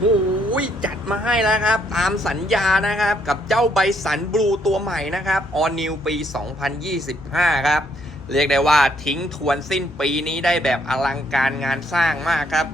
หูยจัดมาให้แล้วครับ ตามสัญญานะครับ กับเจ้าใบสันบลูตัวใหม่นะครับออนิวปี 2025 ครับ เรียกได้ว่าทิ้งทวนสิ้นปีนี้ได้แบบอลังการงานสร้างมากครับ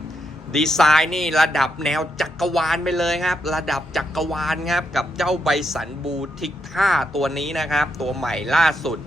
ดีไซน์นี่ระดับแนวจักรวาลไปเลยครับ ระดับจักรวาลครับ กับเจ้าใบสันบลูทิกท่าตัวนี้นะครับ ตัวใหม่ล่าสุด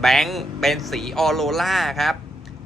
แบงค์เป็นสีออโรล่าครับ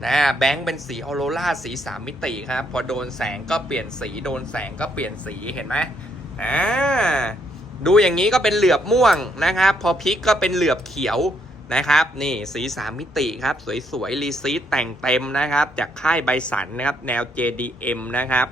นะแบงค์เป็นสีออโรราสีสามมิติครับ พอโดนแสงก็เปลี่ยนสีโดนแสงก็เปลี่ยนสีเห็นไหมอ่าดูอย่างนี้ก็เป็นเหลือบม่วงนะครับ พอพลิกก็เป็นเหลือบเขียวนะครับ นี่สีสามมิติครับ สวยๆรีซีแต่งเต็มนะครับ จากค่ายไบสันนะครับ แนว JDM นะครับ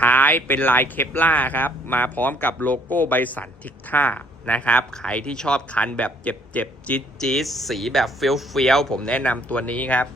ท้ายเป็นลายเคปล่าครับ มาพร้อมกับโลโก้ไบสันทิกท่านะครับ ใครที่ชอบคันแบบเจ็บๆ จี๊ดจี๊ดๆสีแบบเฟี้ยวๆ ผมแนะนำตัวนี้ครับ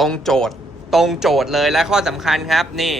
ตรงโจทย์ตรงโจทย์เลยและข้อสำคัญครับนี่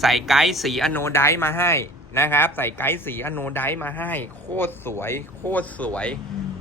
ใส่ไกด์สีอโนไดต์มาให้นะครับ ใส่ไกด์สีอโนไดต์มาให้ โคตรสวย โคตรสวย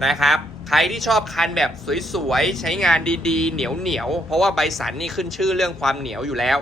นะครับ ใครที่ชอบคันแบบสวยๆ ใช้งานดีๆ เหนียวเหนียวๆเพราะว่าใบสันนี่ขึ้นชื่อเรื่องความเหนียวอยู่แล้ว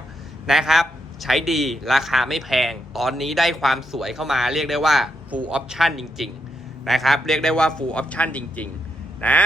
นะครับ ใช้ดีราคาไม่แพง ตอนนี้ได้ความสวยเข้ามาเรียกได้ว่า full option จริง ๆ นะครับ เรียกได้ว่า full option จริง ๆ นะ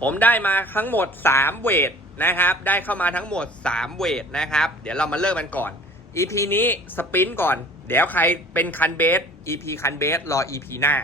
ผมได้มาทั้งหมด 3 เวท นะครับ ได้เข้ามาทั้งหมด 3 เวทนะครับ เดี๋ยวเรามาเริ่มกันก่อน EP นี้สปรินต์ก่อน เดี๋ยวใครเป็นคันเบส EP คันเบสรอ EP หน้า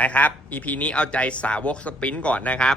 นะครับ EP นี้เอาใจสาวกสปรินต์ก่อนนะครับ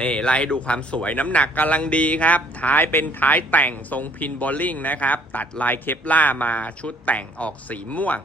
นี่ไล่ดูความสวยน้ำหนักกำลังดีครับ ท้ายเป็นท้ายแต่งทรงพินบอลลิงนะครับ ตัดลายเคปล่ามาชุดแต่งออกสีม่วง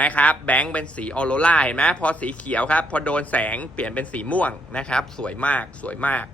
นะครับ แบงค์เป็นสีออโรราเห็นไหมพอสีเขียวครับ พอโดนแสงเปลี่ยนเป็นสีม่วงนะครับ สวยมากสวยมาก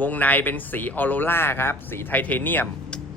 วงในเป็นสีออโรราครับ สีไทเทเนียม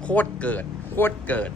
โคตรเกิด โคตรเกิด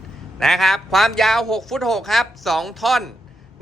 นะครับ ความยาว 6 ฟุต 6 ครับ 2 ท่อน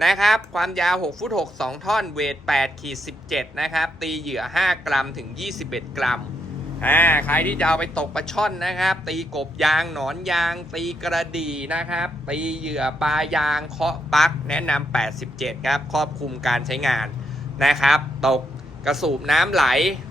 นะครับ ความยาว 6 ฟุต 6 2 ท่อน เวท8ขีด17 นะครับ ตีเหยื่อ 5 กรัมถึง 21 กรัมอ่าใครที่จะเอาไปตกปลาช่อนนะครับ ตีกบยางหนอนยาง ตีกระดีนะครับ ตีเหยื่อปลายางเคาะปักแนะนำ87 ครับ ครอบคลุมการใช้งานนะครับ ตก กระสูบน้ำไหล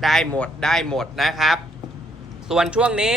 ได้หมดได้หมดนะครับ ส่วนช่วงนี้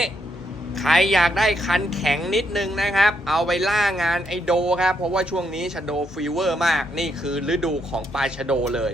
ใครอยากได้คันแข็งนิดนึงนะครับ เอาไปล่างานไอโดครับ เพราะว่าช่วงนี้ชโดฟีเวอร์มาก นี่คือฤดูของปลาชโดเลย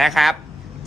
นะครับ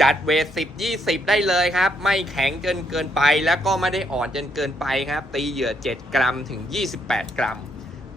จัดเวท10 20ได้เลยครับ ไม่แข็งจนเกินไปแล้วก็ไม่ได้อ่อนจนเกินไปครับ ตีเหยื่อ 7 กรัมถึง 28 กรัม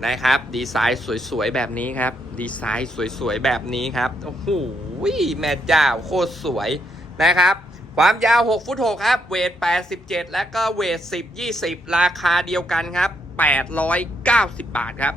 นะครับ ดีไซน์สวยๆแบบนี้ครับ ดีไซน์สวยๆแบบนี้ครับโอ้โหแม่เจ้าโคตรสวยนะครับ ความยาว 6 ฟุต6ครับ เวท 87 และก็เวท 10 20 ราคาเดียวกันครับ 890 บาทครับ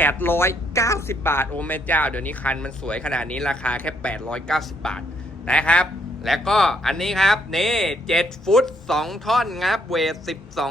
890 บาท โอ้แม่เจ้า เดี๋ยวนี้คันมันสวยขนาดนี้ราคาแค่ 890 บาทนะครับ แล้วก็อันนี้ครับ นี่7ฟุต2ท่อนครับเวท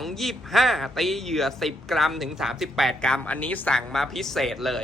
12 25ตีเหยื่อ10กรัมถึง38กรัม อันนี้สั่งมาพิเศษเลย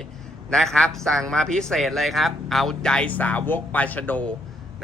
นะครับ สั่งมาพิเศษเลยครับ เอาใจสาวกปลาชะโด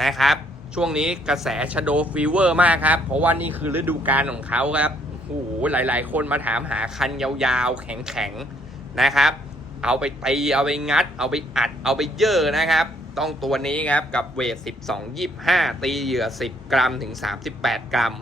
นะครับ ช่วงนี้กระแสชะโดฟีเวอร์มากครับ เพราะว่านี่คือฤดูกาลของเขาครับโอ้โหหลาย ๆ คนมาถามหาคันยาวๆ แข็งๆนะครับ เอาไปตีเอาไปงัด เอาไปอัดเอาไปเย่อนะครับ ต้องตัวนี้ครับกับเวท 12 25 ตีเหยื่อ 10 กรัมถึง 38 กรัม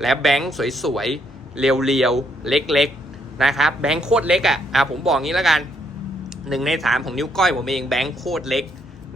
และแบงค์สวยๆ เรียวๆ เล็กๆ นะครับ แบงค์โคตรเล็กอะอะผมบอกงี้แล้วกันหนึ่งในสามของนิ้วก้อยผมเองแบงค์โคตรเล็ก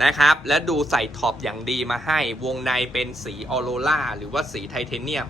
นะครับ และดูใส่ท็อปอย่างดีมาให้ วงในเป็นสีออโรราหรือว่าสีไทเทเนียม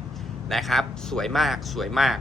นะครับ สวยมากสวยมาก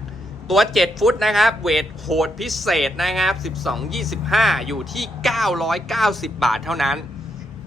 ตัว 7 ฟุตนะครับ เวทโหดพิเศษนะครับ 12-25 อยู่ที่ 990 บาทเท่านั้น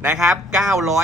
นะครับ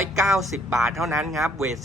990 บาทเท่านั้นครับ เวท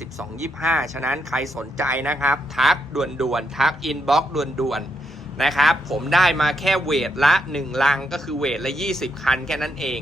12-25 ฉะนั้นใครสนใจนะครับ ทักด่วนๆ ทักอินบ็อกด่วนๆ นะครับ ผมได้มาแค่เวทละ 1 ลังก็คือเวทละ 20 คันแค่นั้นเอง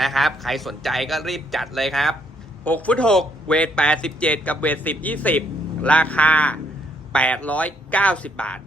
นะครับ ใครสนใจก็รีบจัดเลยครับ 6 ฟุต 6 เวท 87 กับเวท 10 20 ราคา 890 บาท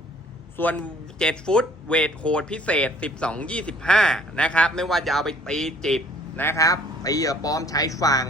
ส่วน 7 ฟุต เวทโหดพิเศษ 12 25 นะครับ ไม่ว่าจะเอาไปตีจิบ นะครับตีเหยื่อปลอมใช้ฝั่ง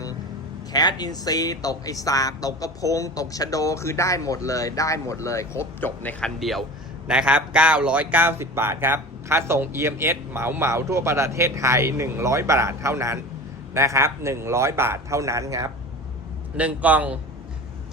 แคสอินซีตกไอสากตกกระพง ตกชะโดคือได้หมดเลย ได้หมดเลย ครบจบในคันเดียวนะครับ 990 บาทครับ ค่าส่ง EMS เหมาเหมาทั่วประเทศไทย 100 บาทเท่านั้นนะครับ 100 บาทเท่านั้นครับ 1 กล่อง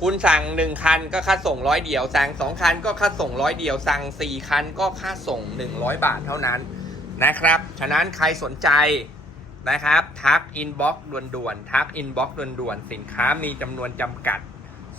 คุณสั่ง 1 คันก็ค่าส่งร้อยเดียว สั่ง 2 คันก็ค่าส่งร้อยเดียว สั่ง 4 คันก็ค่าส่ง 100 บาทเท่านั้นนะครับ ฉะนั้นใครสนใจ นะครับ ทักอินบ็อกซ์ด่วนๆทักอินบ็อกซ์ด่วนๆสินค้ามีจำนวนจำกัด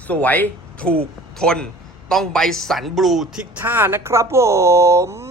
สวยถูกทน ต้องใบสันบลูทิกท่านะครับผม